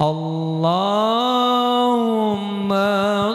اللهم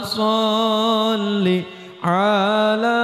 صل على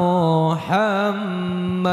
محمد.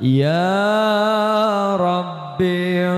يا رب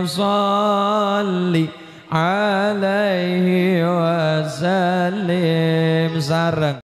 صل عليه وسلم. سرق